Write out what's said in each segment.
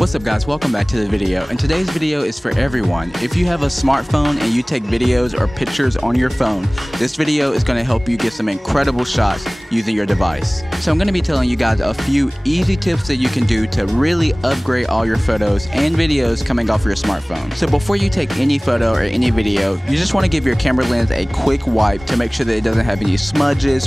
What's up guys, welcome back to the video. And today's video is for everyone. If you have a smartphone and you take videos or pictures on your phone, this video is gonna help you get some incredible shots using your device. So I'm gonna be telling you guys a few easy tips that you can do to really upgrade all your photos and videos coming off your smartphone. So before you take any photo or any video, you just wanna give your camera lens a quick wipe to make sure that it doesn't have any smudges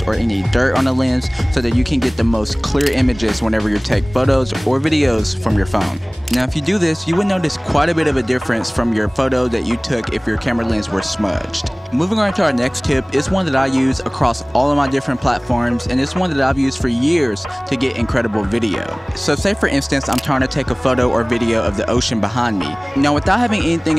or any dirt on the lens so that you can get the most clear images whenever you take photos or videos from your phone. Now if you do this, you would notice quite a bit of a difference from your photo that you took if your camera lens were smudged. Moving on to our next tip is one that I use across all of my different platforms and it's one that I've used for years to get incredible video. So say for instance I'm trying to take a photo or video of the ocean behind me. Now without having anything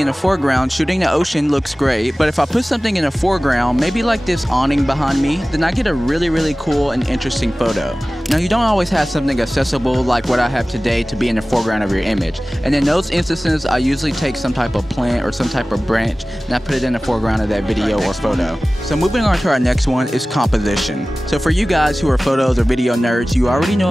in the foreground, shooting the ocean looks great, but if I put something in the foreground, maybe like this awning behind me, then I get a really really cool and interesting photo. Now you don't always have something accessible like what I have today to be in the foreground of your image. And in those instances, I usually take some type of plant or some type of branch and I put it in the foreground of that video or photo. So moving on to our next one is composition. So for you guys who are photos or video nerds, you already know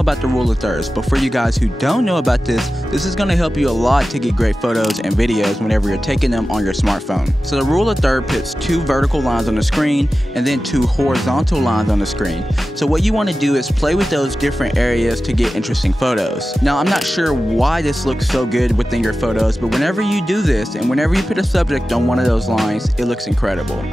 about the rule of thirds. But for you guys who don't know about this, this is going to help you a lot to get great photos and videos whenever you're taking them on your smartphone. So the rule of third puts two vertical lines on the screen and then two horizontal lines on the screen. So what you want to do is play with those different areas to get interesting photos. Now, I'm not sure why this looks so good within your photos, but whenever you do this and whenever you put a subject on one of those lines, it looks incredible. All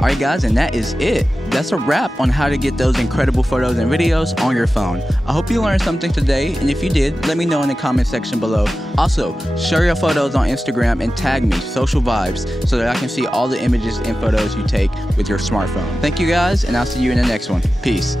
right, guys, and that is it. That's a wrap on how to get those incredible photos and videos on your phone. I hope you learned something today, and if you did, let me know in the comment section below. Also, share your photos on Instagram and tag me, Social Vibes, so that I can see all the images and photos you take with your smartphone. Thank you guys, and I'll see you in the next one. Peace.